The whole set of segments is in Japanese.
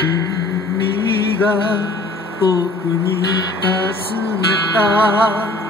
君が僕に尋ねた。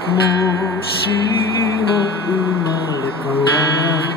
もしも生まれ変わ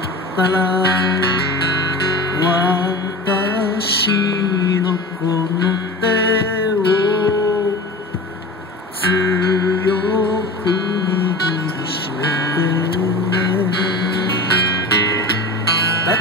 ったら私のこの手を強く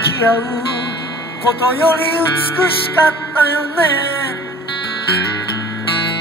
き合うことより美しかったよね。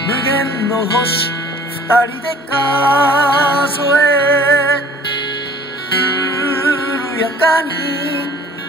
無限の星二人で数え緩やかに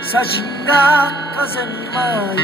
写真が風に舞い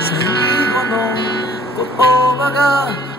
最後の言葉が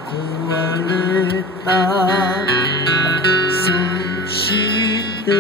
壊れた。そして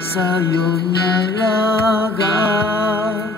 さよなら。が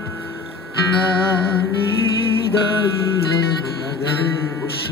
涙色の流れ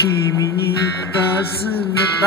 君に尋ねた。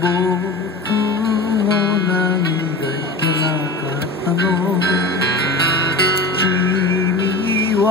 僕の何がいけなかったの？君は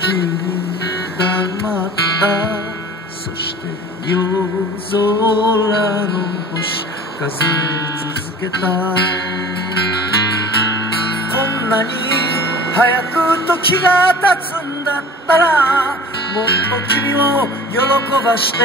急に黙った。そして夜空の星数え続けた。こんなに早く時が経つんだったらもっと君を喜ばして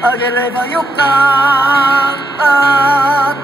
あげればよかった。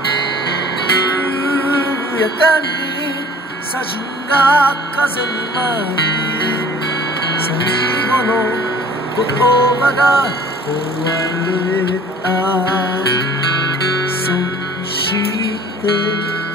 緩やかに写真が風に舞い最後の言葉が壊れたそして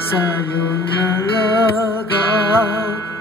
さよならが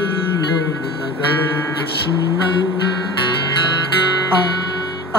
涙色の流れ星になるああ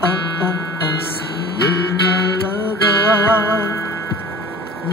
あああさよならが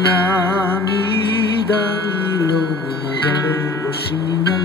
涙色の流れ星になる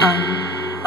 ああ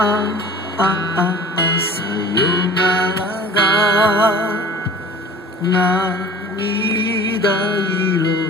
あああさよならが涙色